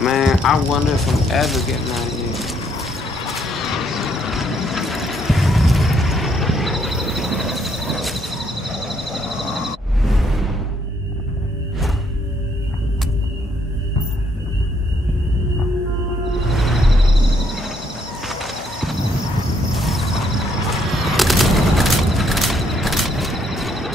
Man, I wonder if I'm ever getting out of here.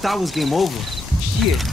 Thought was game over. Shit.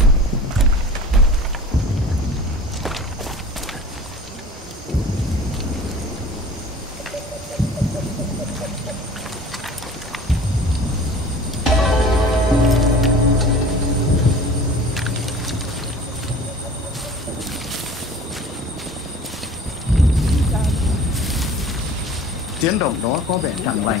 Tiếng động đó có vẻ chẳng lành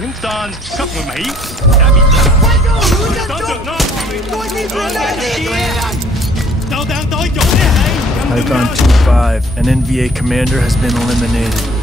Những tên Mỹ đã bị đang tối chỗ này Python 2-5, an NVA commander has been eliminated.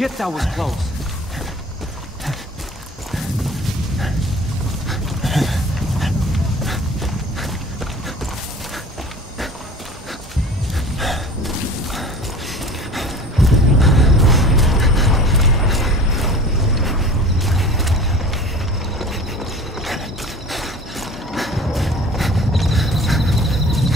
Shit, that was close.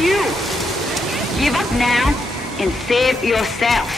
You. Give up now and save yourself.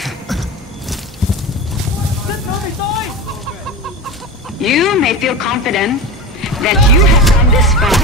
You may feel confident that you have come this far,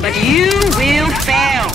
but you will fail.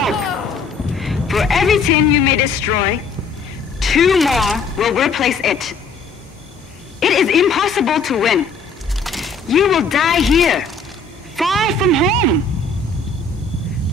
Hope. For every you may destroy, two more will replace it. It is impossible to win. You will die here, far from home.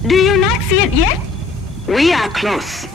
Do you not see it yet? We are close.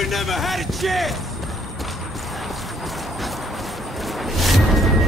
Joker never had a chance!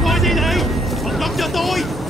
Why did he? I locked the door!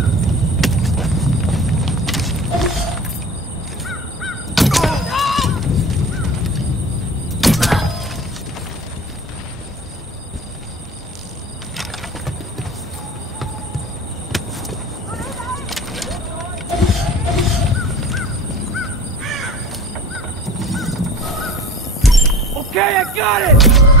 Okay, I got it!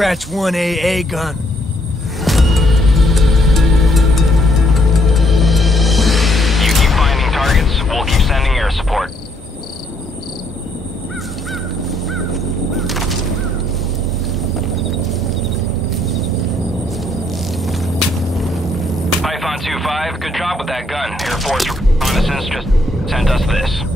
scratch 1AA gun.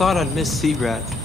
thought I'd miss Seabrat.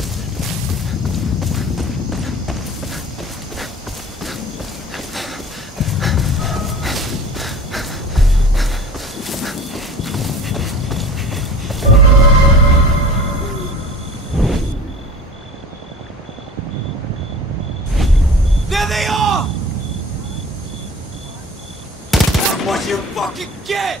what you fucking get!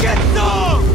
Get some!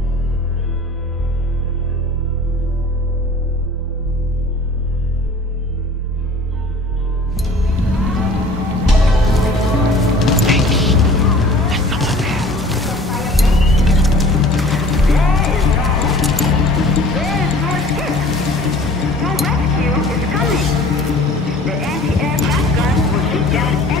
The anti-aircraft guns will shoot down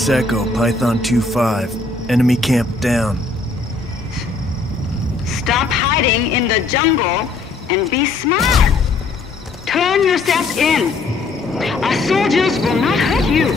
Firebase Echo, Python 2-5. Enemy camp down. Stop hiding in the jungle and be smart. Turn yourself in. Our soldiers will not hurt you.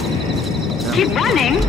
Keep running,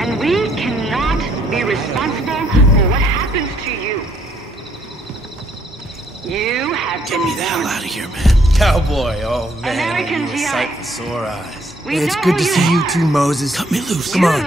and we cannot be responsible for what happens to you. You have Get been me the hell out of here, man. Cowboy, oh man. American you sight GI. sore eyes. We It's good to you see you too, Moses. Cut me loose. Come on,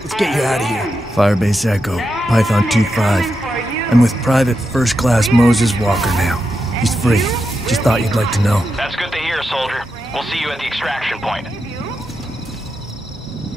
let's get you out of here. Firebase Echo, Python 2-5. I'm with Private First Class Moses Walker now. He's free. Just thought you'd like to know. That's good to hear, soldier. We'll see you at the extraction point.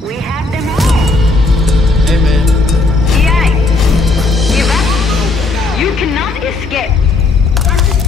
We have them all. Hey, man. GI, give up. You cannot escape.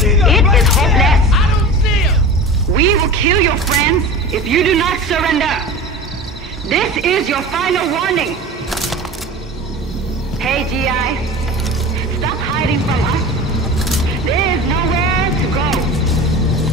It is hopeless. I don't see him! We will kill your friends if you do not surrender. This is your final warning. Hey, GI. Stop hiding from us. There is nowhere to go.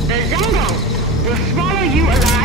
The jungle will swallow you alive.